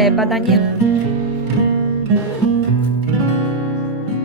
e, badanie.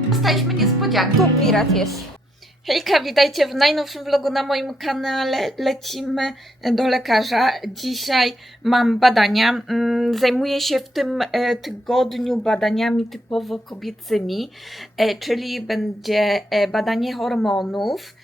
Dostaliśmy niespodziankę. Tu pirat jest. Hejka, witajcie w najnowszym vlogu na moim kanale. Lecimy do lekarza. Dzisiaj mam badania. Mm, Zajmuję się w tym e, tygodniu badaniami typowo kobiecymi, e, czyli będzie badanie hormonów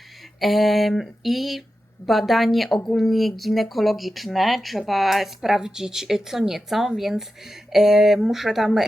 i badanie ogólnie ginekologiczne. Trzeba sprawdzić e, co nieco, więc e, muszę tam e,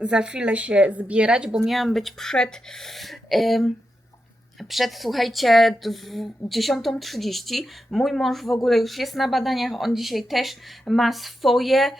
za chwilę się zbierać, bo miałam być przed. przed, słuchajcie, dwu- 10.30. Mój mąż w ogóle już jest na badaniach, on dzisiaj też ma swoje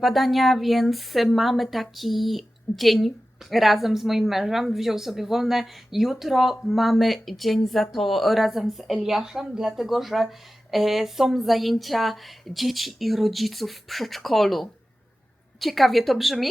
badania, więc mamy taki dzień razem z moim mężem. Wziął sobie wolne. Jutro mamy dzień za to razem z Eliaszem, dlatego że e, są zajęcia dzieci i rodziców w przedszkolu. Ciekawie to brzmi?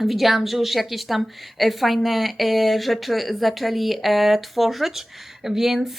Widziałam, że już jakieś tam e, fajne e, rzeczy zaczęli tworzyć, więc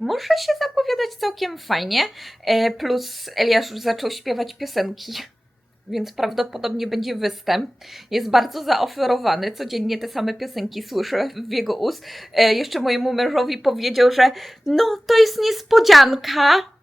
może się zapowiadać całkiem fajnie. Plus Eliasz już zaczął śpiewać piosenki, więc prawdopodobnie będzie występ. Jest bardzo zaoferowany, codziennie te same piosenki słyszę w jego ust. E, jeszcze mojemu mężowi powiedział, że no to jest niespodzianka.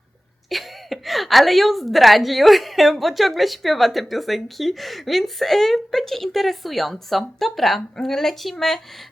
Ale ją zdradził, bo ciągle śpiewa te piosenki, więc e, będzie interesująco. Dobra, lecimy,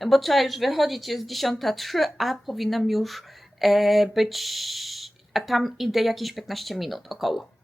bo trzeba już wychodzić, jest 10.03, a powinnam już e, być, a tam idę jakieś 15 minut około.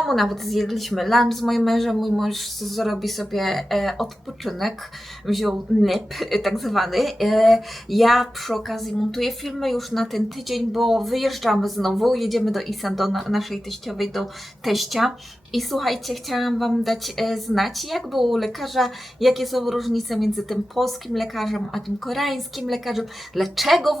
Nawet zjedliśmy lunch z moim mężem. Mój mąż zrobi sobie e, odpoczynek, wziął nap, e, tak zwany. E, ja przy okazji montuję filmy już na ten tydzień, bo wyjeżdżamy znowu, jedziemy do Isan, do na, naszej teściowej, do teścia. I słuchajcie, chciałam Wam dać e, znać, jak było u lekarza, jakie są różnice między tym polskim lekarzem a tym koreańskim lekarzem, dlaczego w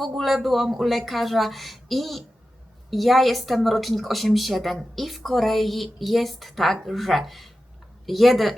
ogóle byłam u lekarza i ja jestem rocznik 87 i w Korei jest tak, że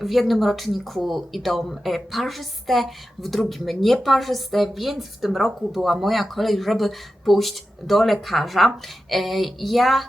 w jednym roczniku idą e, parzyste, w drugim nieparzyste, więc w tym roku była moja kolej, żeby pójść do lekarza. E, Ja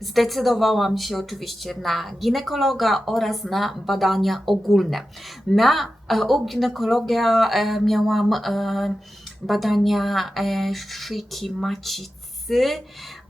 zdecydowałam się oczywiście na ginekologa oraz na badania ogólne. Na e, u ginekologa miałam badania szyjki macicy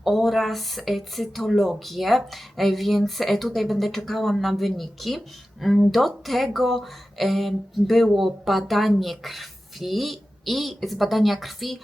oraz cytologię, e, więc e, tutaj będę czekała na wyniki. Mm, Do tego e, było badanie krwi i z badania krwi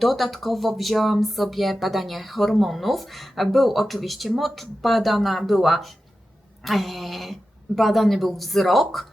dodatkowo wzięłam sobie badania hormonów. Był oczywiście mocz, badana była, badany był wzrok.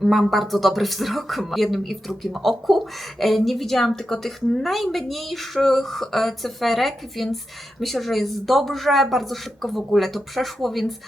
Mam bardzo dobry wzrok w jednym i w drugim oku. E, Nie widziałam tylko tych najmniejszych e, cyferek, więc myślę, że jest dobrze. Bardzo szybko w ogóle to przeszło, więc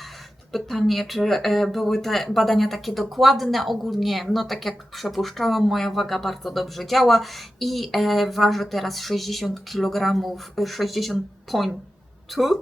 pytanie, czy e, były te badania takie dokładne ogólnie. No tak jak przypuszczałam, moja waga bardzo dobrze działa i waży teraz 60 kg, 60.2,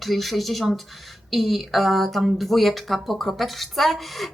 czyli 60 i e, tam dwójeczka po kropeczce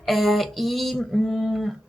e, i mm,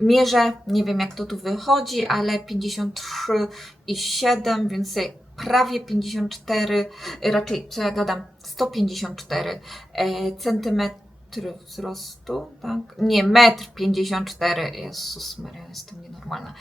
mierzę, nie wiem jak to tu wychodzi, ale 53 i 7, więc prawie 54, raczej co ja gadam, 154 e, centymetry wzrostu, tak? Nie, metr 54, Jezus Maria, jestem nienormalna.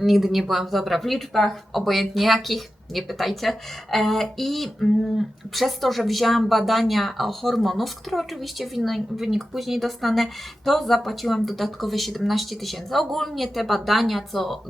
Nigdy nie byłam dobra w liczbach, obojętnie jakich, nie pytajcie. E, I mm, przez to, że wzięłam badania hormonów, które oczywiście wynik, później dostanę, to zapłaciłam dodatkowe 17 tysięcy. Ogólnie te badania co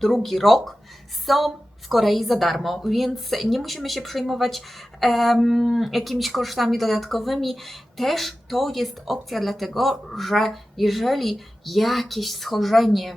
drugi rok są w Korei za darmo, więc nie musimy się przejmować em, jakimiś kosztami dodatkowymi. Też to jest opcja dlatego, że jeżeli jakieś schorzenie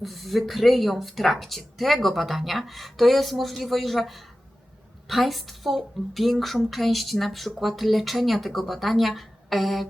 wykryją w trakcie tego badania, to jest możliwość, że Państwo większą część na przykład leczenia tego badania e,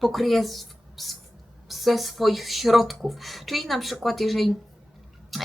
pokryje z, z, ze swoich środków. Czyli na przykład jeżeli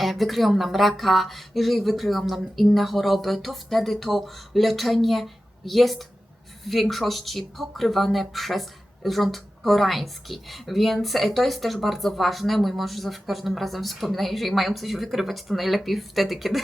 e, wykryją nam raka, jeżeli wykryją nam inne choroby, to wtedy to leczenie jest w większości pokrywane przez rząd koreański. Więc e, to jest też bardzo ważne. Mój mąż zawsze każdym razem wspomina, jeżeli mają coś wykrywać, to najlepiej wtedy, kiedy,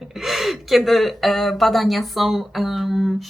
kiedy e, badania są em,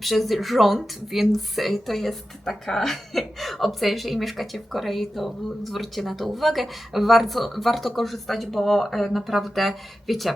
przez rząd, więc e, to jest taka opcja, jeżeli mieszkacie w Korei, to zwróćcie na to uwagę. Warto, warto korzystać, bo naprawdę, wiecie,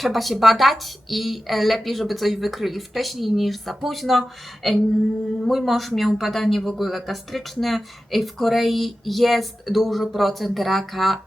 trzeba się badać i e, lepiej, żeby coś wykryli wcześniej niż za późno. E, Mój mąż miał badanie w ogóle gastryczne. E, W Korei jest duży procent raka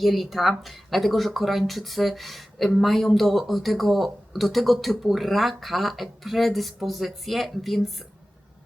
jelita, dlatego że Koreańczycy mają do tego, do tego typu raka predyspozycje, więc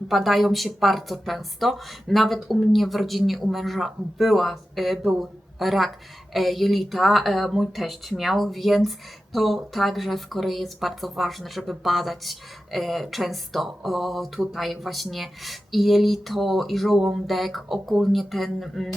badają się bardzo często. Nawet u mnie w rodzinie, u męża była, był rak e, jelita, e, mój teść miał, więc to także w Korei jest bardzo ważne, żeby badać e, często tutaj właśnie i jelito, i żołądek, ogólnie ten, mm,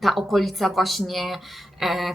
ta okolica właśnie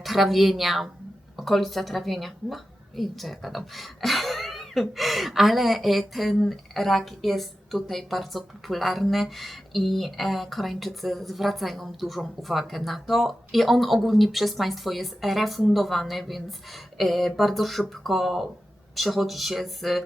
trawienia, okolica trawienia, no i co ja gadam. Ale e, ten rak jest tutaj bardzo popularny i e, Koreańczycy zwracają dużą uwagę na to. I on ogólnie przez państwo jest refundowany, więc e, bardzo szybko przechodzi się z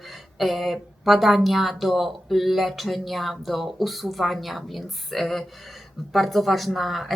badania do leczenia, do usuwania, więc bardzo ważna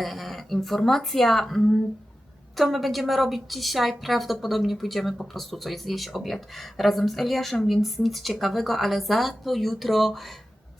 informacja. Co my będziemy robić dzisiaj? Prawdopodobnie pójdziemy po prostu coś zjeść obiad razem z Eliaszem, więc nic ciekawego, ale za to jutro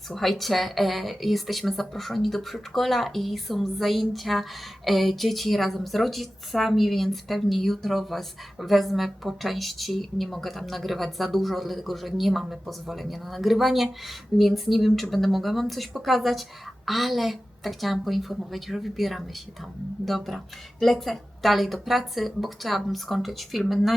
Słuchajcie, e, jesteśmy zaproszeni do przedszkola i są zajęcia e, dzieci razem z rodzicami, więc pewnie jutro Was wezmę po części. Nie mogę tam nagrywać za dużo, dlatego że nie mamy pozwolenia na nagrywanie, więc nie wiem, czy będę mogła Wam coś pokazać, ale tak chciałam poinformować, że wybieramy się tam. Dobra, lecę dalej do pracy, bo chciałabym skończyć filmy na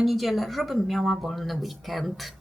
niedzielę, żebym miała wolny weekend.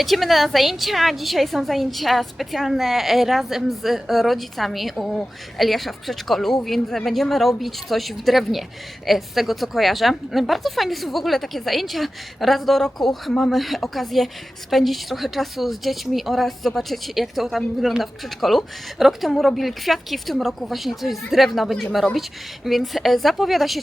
Lecimy na zajęcia. Dzisiaj są zajęcia specjalne e, razem z rodzicami u Eliasza w przedszkolu, więc będziemy robić coś w drewnie, e, z tego co kojarzę. Bardzo fajne są w ogóle takie zajęcia. Raz do roku mamy okazję spędzić trochę czasu z dziećmi oraz zobaczyć, jak to tam wygląda w przedszkolu. Rok temu robili kwiatki, w tym roku właśnie coś z drewna będziemy robić, więc e, zapowiada się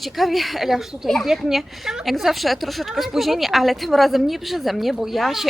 ciekawie. Eliasz tutaj biegnie, jak zawsze troszeczkę spóźnienie, ale tym razem nie przeze mnie, bo ja się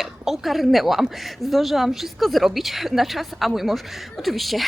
ogarnęłam. Zdążyłam wszystko zrobić na czas, a mój mąż oczywiście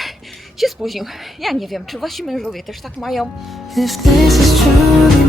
się spóźnił. Ja nie wiem, czy wasi mężowie też tak mają. If this is truly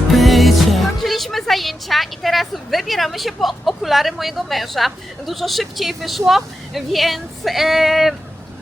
teeth for a paycheck. Kończyliśmy zajęcia i teraz wybieramy się po okulary mojego męża. Dużo szybciej wyszło, więc e,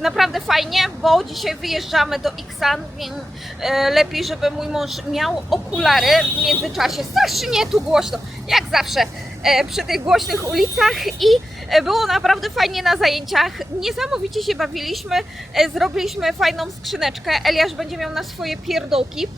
naprawdę fajnie, bo dzisiaj wyjeżdżamy do Iksan, więc e, lepiej, żeby mój mąż miał okulary w międzyczasie. Strasznie tu głośno, jak zawsze e, przy tych głośnych ulicach i e, było naprawdę fajnie na zajęciach. Niesamowicie się bawiliśmy, e, zrobiliśmy fajną skrzyneczkę. Eliasz będzie miał na swoje pierdołki,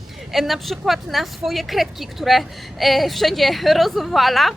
na przykład na swoje kredki, które e, wszędzie rozwala.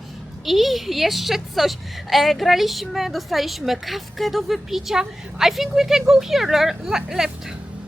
I jeszcze coś. E, graliśmy, dostaliśmy kawkę do wypicia. I think we can go here, le- le- left.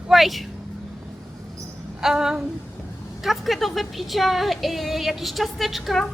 Wait. Um, kawkę do wypicia, e, jakieś ciasteczka.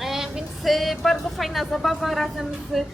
E, więc e, bardzo fajna zabawa razem z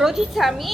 rodzicami.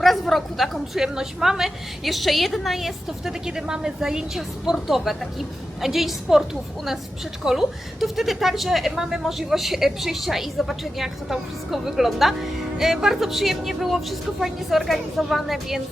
Raz w roku taką przyjemność mamy. Jeszcze jedna jest to wtedy, kiedy mamy zajęcia sportowe, taki dzień sportów u nas w przedszkolu, to wtedy także mamy możliwość e, przyjścia i zobaczenia, jak to tam wszystko wygląda. E, Bardzo przyjemnie było, wszystko fajnie zorganizowane, więc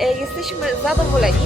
e, jesteśmy zadowoleni.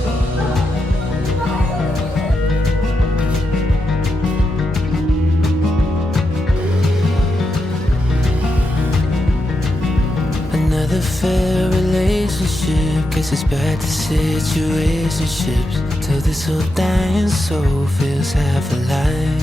Another fair relationship. Guess it's back to situationships. Till this old dying soul feels half alive.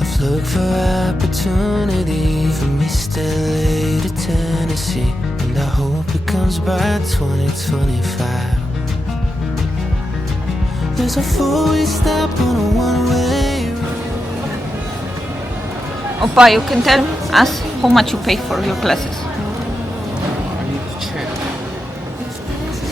I've looked for opportunity from East LA to Tennessee, and I hope it comes by 2025. There's a four-way stop on a one-way. Opa, you can tell us how much you pay for your classes. I need to check.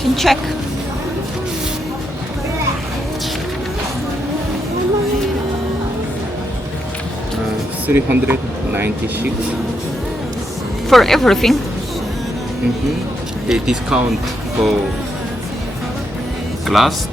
Can check. Uh, 396. For everything. Mm-hmm. The discount for glass,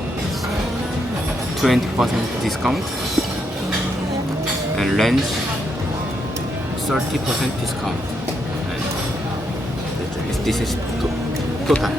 20% discount, and lens, 30% discount. And this- this is to- total.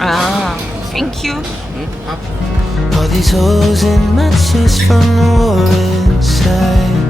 Ah, thank you. Hmm? Huh? All these holes in my chest from the war inside.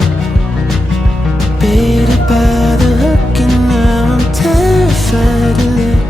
Baited by the hook, and now I'm terrified to look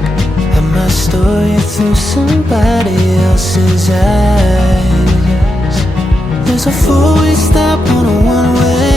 at my story through somebody else's eyes. There's a four-way stop on a one-way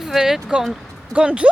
w Gon- Gondżu?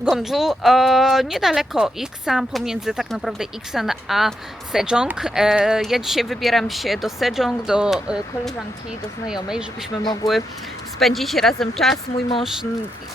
Gondżu, e, niedaleko Iksan, pomiędzy tak naprawdę Iksan a Sejong. E, ja dzisiaj wybieram się do Sejong, do e, koleżanki, do znajomej, żebyśmy mogły spędzić razem czas. Mój mąż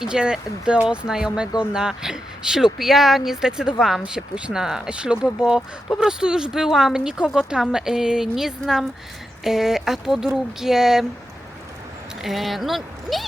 idzie do znajomego na ślub. Ja nie zdecydowałam się pójść na ślub, bo po prostu już byłam, nikogo tam e, nie znam, e, a po drugie, e, no nie,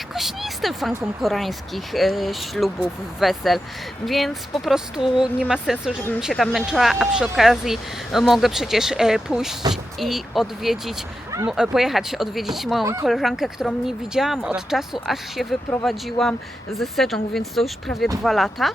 jakoś nie jestem fanką koreańskich e, ślubów, wesel, więc po prostu nie ma sensu, żebym się tam męczyła, a przy okazji mogę przecież e, pójść i odwiedzić, mo- e, pojechać odwiedzić moją koleżankę, którą nie widziałam od czasu, aż się wyprowadziłam ze Sejong, więc to już prawie dwa lata.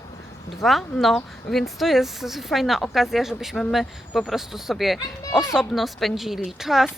Dwa? No, więc to jest fajna okazja, żebyśmy my po prostu sobie osobno spędzili czas.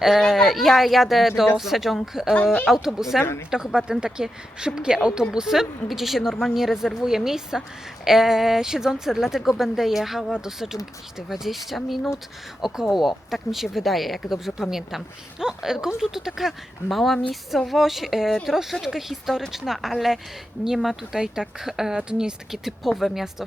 E, ja jadę do Sejong e, autobusem. To chyba ten takie szybkie autobusy, gdzie się normalnie rezerwuje miejsca e, siedzące, dlatego będę jechała do Sejong jakieś 20 minut około. Tak mi się wydaje, jak dobrze pamiętam. No, e, Gondu to taka mała miejscowość, e, troszeczkę historyczna, ale nie ma tutaj tak, e, to nie jest takie typowe miasto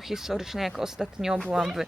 historyczne, jak ostatnio byłam w e,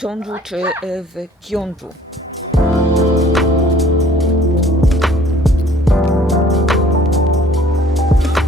Cheongju czy e, w Gyeongju.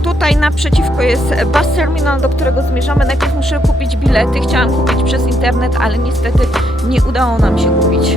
Tutaj naprzeciwko jest bus terminal, do którego zmierzamy. Najpierw muszę kupić bilety. Chciałam kupić przez internet, ale niestety nie udało nam się kupić.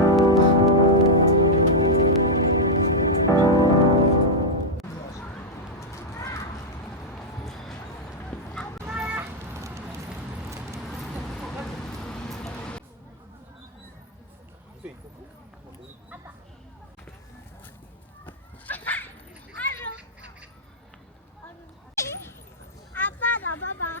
아빠 나봐봐.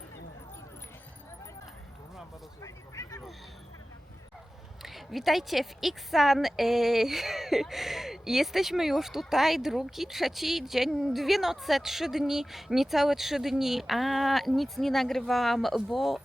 Witajcie w Iksan. Y, Jesteśmy już tutaj drugi, trzeci dzień, dwie noce, trzy dni, niecałe trzy dni, a nic nie nagrywałam, bo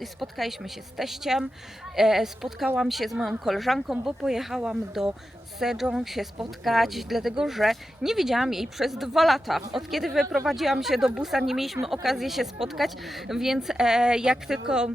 e, spotkaliśmy się z teściem, e, spotkałam się z moją koleżanką, bo pojechałam do Sejong się spotkać, dlatego że nie widziałam jej przez dwa lata. Od kiedy wyprowadziłam się do busa, nie mieliśmy okazji się spotkać, więc e, jak tylko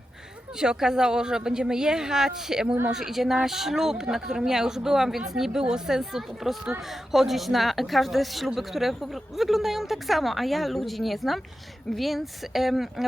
się okazało, że będziemy jechać. Mój mąż idzie na ślub, na którym ja już byłam, więc nie było sensu po prostu chodzić na każde śluby, które wyglądają tak samo, a ja ludzi nie znam, więc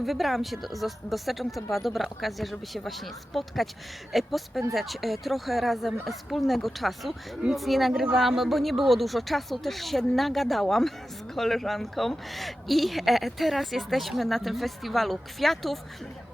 wybrałam się do, do Seczą. To była dobra okazja, żeby się właśnie spotkać, e, pospędzać e, trochę razem wspólnego czasu. Nic nie nagrywałam, bo nie było dużo czasu, też się nagadałam z koleżanką i e, teraz jesteśmy na tym festiwalu kwiatów.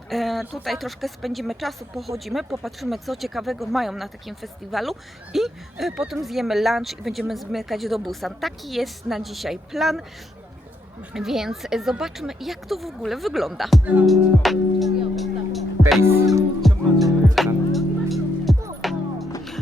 E, tutaj troszkę spędzimy czasu, pochodzimy, popatrzymy co ciekawego mają na takim festiwalu i e, potem zjemy lunch i będziemy zmykać do Busan. Taki jest na dzisiaj plan, więc zobaczmy jak to w ogóle wygląda.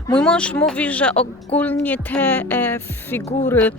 Mój mąż mówi, że ogólnie te e, figury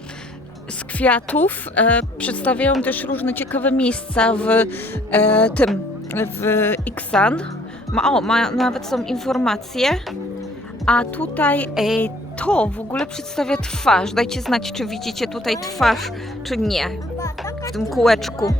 z kwiatów e, przedstawiają też różne ciekawe miejsca w e, tym, w Iksan. Ma, o, ma, nawet są informacje. A tutaj e, to w ogóle przedstawia twarz. Dajcie znać, czy widzicie tutaj twarz, czy nie. W tym kółeczku.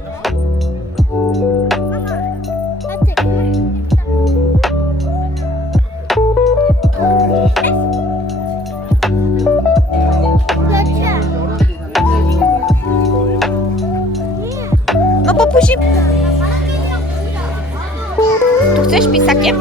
Chcesz pisakiem?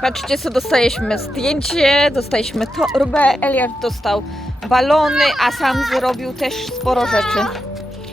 Patrzcie, co dostaliśmy zdjęcie, dostaliśmy torbę, Eliar dostał balony, a sam zrobił też sporo rzeczy.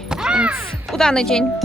Więc udany dzień.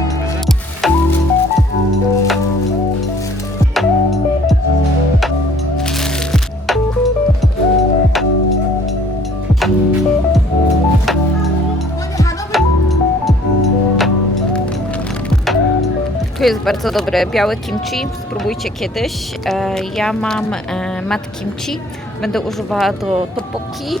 Jest bardzo dobre białe kimchi, spróbujcie kiedyś. E, ja mam e, mat kimchi, będę używała do topoki.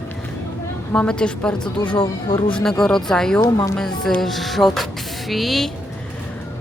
Mamy też bardzo dużo różnego rodzaju. Mamy z rzodkwi,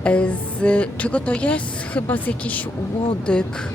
e, z czego to jest? Chyba z jakichś łodyg.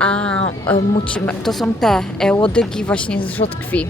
A to są te łodygi właśnie z rzodkwi.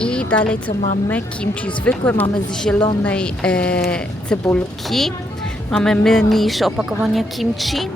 I dalej co mamy? Kimchi zwykłe, mamy z zielonej e, cebulki. Mamy mniejsze opakowania kimchi.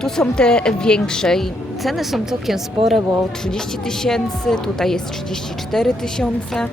Tu są te większe i ceny są całkiem spore, bo 30 tysięcy, tutaj jest 34 tysiące.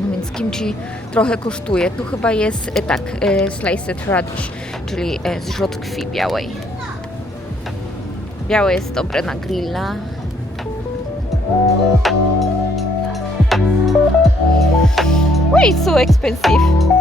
No więc kimchi trochę kosztuje. Tu chyba jest e, tak, e, sliced radish, czyli e, z rzodkwi białej. Białe jest dobre na grilla. Why it's so expensive?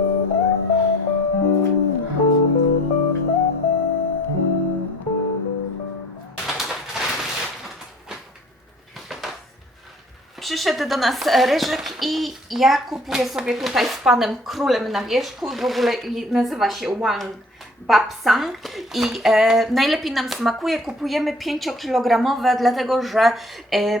Ja kupuję sobie tutaj z panem królem na wierzchu. W ogóle nazywa się Wang Babsang i e, najlepiej nam smakuje. Kupujemy 5-kilogramowe, dlatego że e,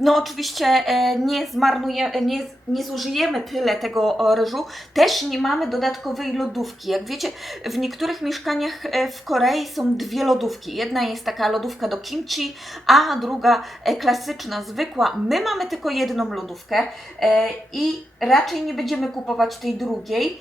no oczywiście e, nie zmarnujemy, nie, nie zużyjemy tyle tego ryżu. Też nie mamy dodatkowej lodówki. Jak wiecie, w niektórych mieszkaniach e, w Korei są dwie lodówki. Jedna jest taka lodówka do kimchi, a druga e, klasyczna, zwykła. My mamy tylko jedną lodówkę e, i raczej nie będziemy kupować tej drugiej,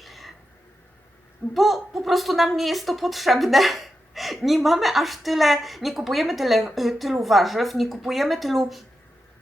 bo po prostu nam nie jest to potrzebne. nie mamy aż tyle, nie kupujemy tyle, tylu warzyw, nie kupujemy tylu, e,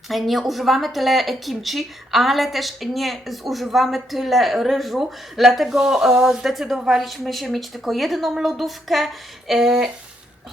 nie używamy tyle kimchi, ale też nie zużywamy tyle ryżu, dlatego e, zdecydowaliśmy się mieć tylko jedną lodówkę. E,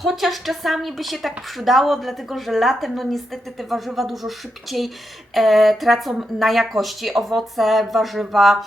Chociaż czasami by się tak przydało, dlatego że latem, no niestety, te warzywa dużo szybciej e, tracą na jakości. Owoce, warzywa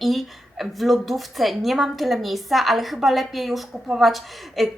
i w lodówce nie mam tyle miejsca, ale chyba lepiej już kupować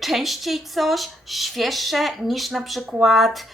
częściej coś świeższe niż na przykład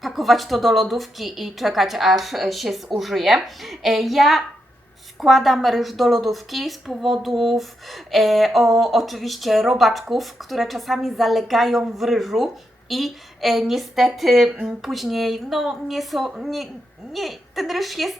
pakować to do lodówki i czekać aż e, się zużyje. E, ja wkładam ryż do lodówki z powodów e, o, oczywiście robaczków, które czasami zalegają w ryżu i niestety później no nie są, nie, nie, ten ryż jest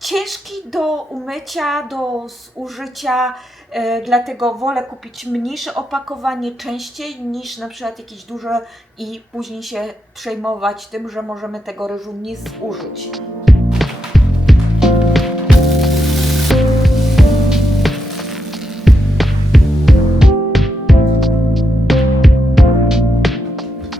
ciężki do umycia, do zużycia, e, dlatego wolę kupić mniejsze opakowanie częściej niż na przykład jakieś duże i później się przejmować tym, że możemy tego ryżu nie zużyć.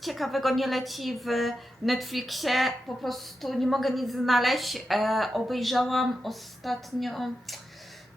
Ciekawego nie leci w Netflixie? Po prostu nie mogę nic znaleźć. E, obejrzałam ostatnio.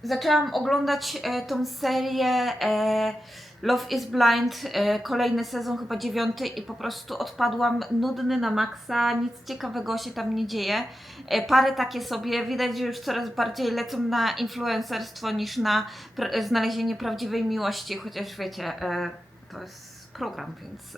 Zaczęłam oglądać e, tą serię e, Love is Blind, e, kolejny sezon, chyba dziewiąty, i po prostu odpadłam nudny na maksa, nic ciekawego się tam nie dzieje. E, pary takie sobie, widać, że już coraz bardziej lecą na influencerstwo niż na pr- znalezienie prawdziwej miłości, chociaż wiecie, e, to jest program, więc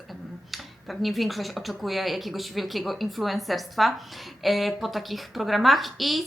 pewnie większość oczekuje jakiegoś wielkiego influencerstwa e, po takich programach. I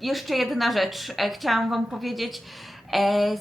jeszcze jedna rzecz, e, chciałam Wam powiedzieć. E,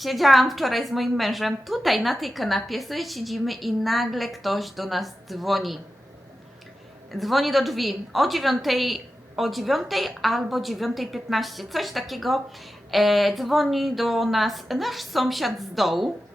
siedziałam wczoraj z moim mężem tutaj na tej kanapie, sobie siedzimy i nagle ktoś do nas dzwoni. Dzwoni do drzwi o 9, o 9 albo 9.15, coś takiego. Dzwoni do nas nasz sąsiad z dołu.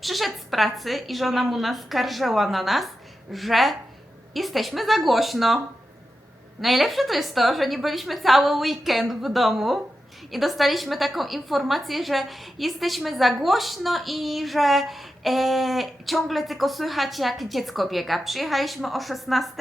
Przyszedł z pracy i żona mu naskarżyła na nas, że jesteśmy za głośno. Najlepsze to jest to, że nie byliśmy cały weekend w domu i dostaliśmy taką informację, że jesteśmy za głośno i że e, ciągle tylko słychać jak dziecko biega. Przyjechaliśmy o 16,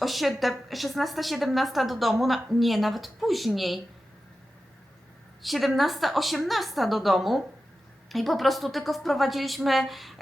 o 7, 16-17 do domu, na, nie, nawet później. 17-18 do domu. I po prostu tylko wprowadziliśmy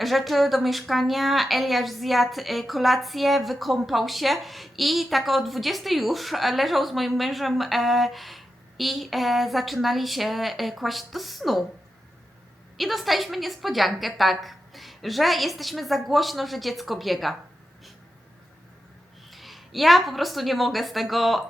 rzeczy do mieszkania. Eliasz zjadł e, kolację, wykąpał się i tak o 20 już leżał z moim mężem e, i e, zaczynali się e, kłaść do snu. I dostaliśmy niespodziankę, tak, że jesteśmy za głośno, że dziecko biega. Ja po prostu nie mogę z tego,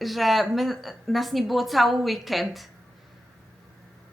że my, nas nie było cały weekend.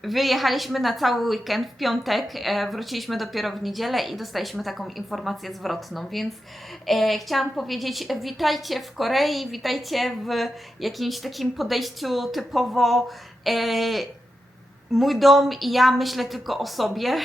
Wyjechaliśmy na cały weekend w piątek, e, wróciliśmy dopiero w niedzielę i dostaliśmy taką informację zwrotną, więc e, chciałam powiedzieć, witajcie w Korei, witajcie w jakimś takim podejściu typowo e, mój dom i ja myślę tylko o sobie.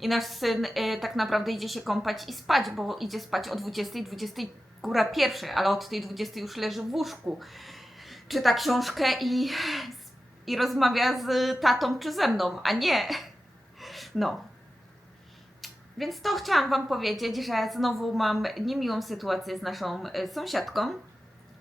I nasz syn e, tak naprawdę idzie się kąpać i spać, bo idzie spać o 20, 20, góra pierwszej, ale od tej 20 już leży w łóżku. Czyta książkę i i rozmawia z tatą czy ze mną, a nie. No. Więc to chciałam Wam powiedzieć, że znowu mam niemiłą sytuację z naszą y, sąsiadką.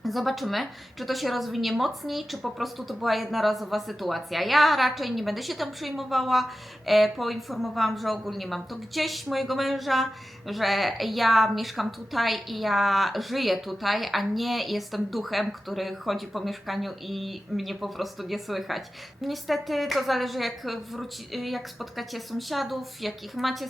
Zobaczymy, czy to się rozwinie mocniej, czy po prostu to była jednorazowa sytuacja. Ja raczej nie będę się tym przejmowała. E, poinformowałam, że ogólnie mam to gdzieś mojego męża, że ja mieszkam tutaj i ja żyję tutaj, a nie jestem duchem, który chodzi po mieszkaniu i mnie po prostu nie słychać. Niestety to zależy jak wróci, jak spotkacie sąsiadów, jakich macie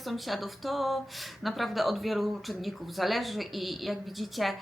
sąsiadów, to naprawdę od wielu czynników zależy i jak widzicie,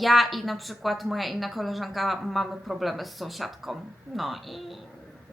Ja i na przykład moja inna koleżanka mamy problemy z sąsiadką. No i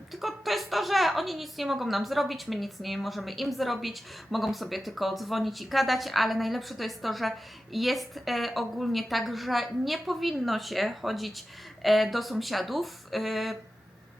tylko to jest to, że oni nic nie mogą nam zrobić, my nic nie możemy im zrobić, mogą sobie tylko dzwonić i gadać, ale najlepsze to jest to, że jest e, ogólnie tak, że nie powinno się chodzić e, do sąsiadów. E,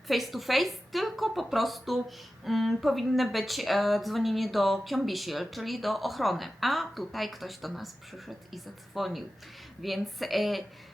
face to face, tylko po prostu mm, powinny być e, dzwonienie do Kionbisil, czyli do ochrony. A tutaj ktoś do nas przyszedł i zadzwonił. Więc e,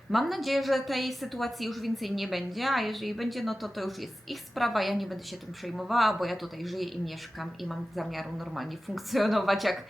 mam nadzieję, że tej sytuacji już więcej nie będzie, a jeżeli będzie, no to to już jest ich sprawa. Ja nie będę się tym przejmowała, bo ja tutaj żyję i mieszkam i mam zamiaru normalnie funkcjonować jak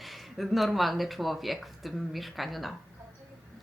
normalny człowiek w tym mieszkaniu. No.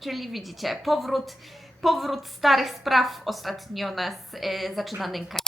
Czyli widzicie, powrót, powrót starych spraw ostatnio nas e, zaczyna nękać.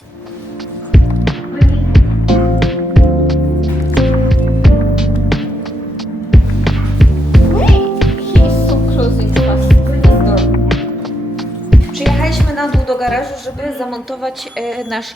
Przyjechaliśmy na dół do garażu, żeby zamontować e, nasz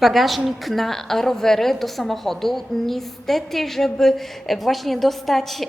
bagażnik na rowery do samochodu. Niestety, żeby właśnie dostać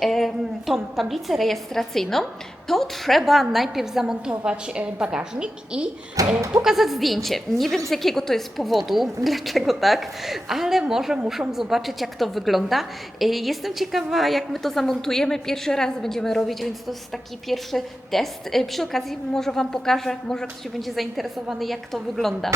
tą tablicę rejestracyjną, to trzeba najpierw zamontować e, bagażnik i e, pokazać zdjęcie. Nie wiem z jakiego to jest powodu, dlaczego tak, ale może muszą zobaczyć jak to wygląda. E, Jestem ciekawa jak my to zamontujemy. Pierwszy raz będziemy robić, więc to jest taki pierwszy test. Przy okazji może Wam pokażę, może ktoś będzie zainteresowany jak to wygląda.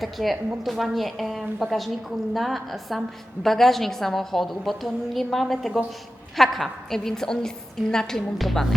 Takie montowanie bagażniku na sam bagażnik samochodu, bo to nie mamy tego haka, więc on jest inaczej montowany.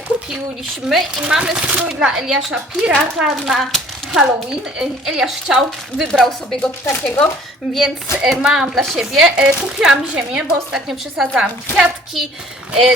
Kupiłyśmy i mamy strój dla Eliasza Pirata na Halloween. E, Eliasz chciał, wybrał sobie go takiego, więc e, mam dla siebie. E, kupiłam ziemię, bo ostatnio przesadzałam kwiatki,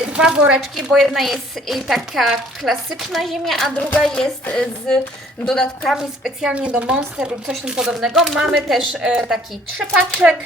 dwa woreczki, bo jedna jest taka klasyczna ziemia, a druga jest z dodatkami specjalnie do Monster lub coś tym podobnego. Mamy też taki trzepaczek,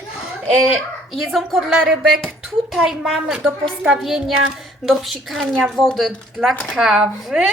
jedzonko dla rybek. Tutaj mamy do postawienia, do psikania wody dla kawy.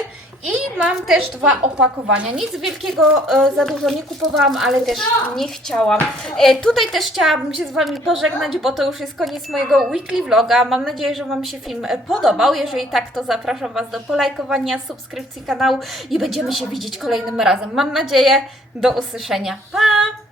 I mam też dwa opakowania. Nic wielkiego e, za dużo nie kupowałam, ale też nie chciałam. E, tutaj też chciałabym się z Wami pożegnać, bo to już jest koniec mojego weekly vloga. Mam nadzieję, że Wam się film podobał. Jeżeli tak, to zapraszam Was do polajkowania, subskrypcji kanału i będziemy się widzieć kolejnym razem. Mam nadzieję. Do usłyszenia. Pa!